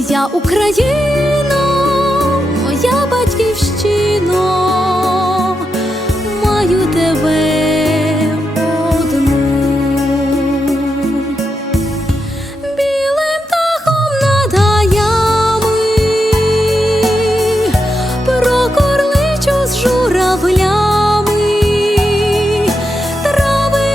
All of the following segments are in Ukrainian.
моя Україна.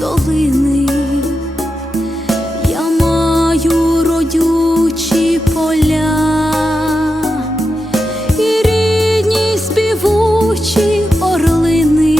долини, я маю родючі поля і рідні співучі орлини,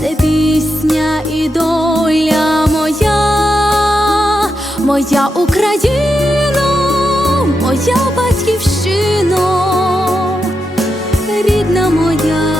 це пісня і доля моя, моя Україна, моя батьківщина, рідна моя.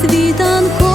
світанку.